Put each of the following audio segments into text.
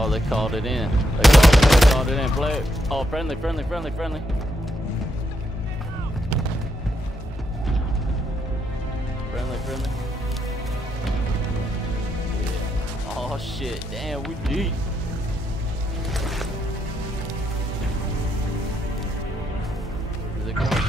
Oh, they called it in. They called, they called it in. Play. Oh, friendly, friendly, friendly, friendly. Friendly, friendly. Yeah. Oh shit! Damn, we deep. Is it coming?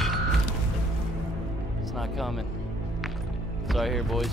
It's not coming. It's right here, boys.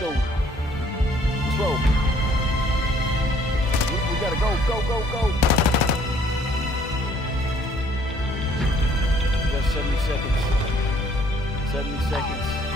Let's go, let's roll. We, we gotta go, go, go, go. We got 70 seconds. 70 seconds.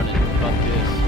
running. Fuck this.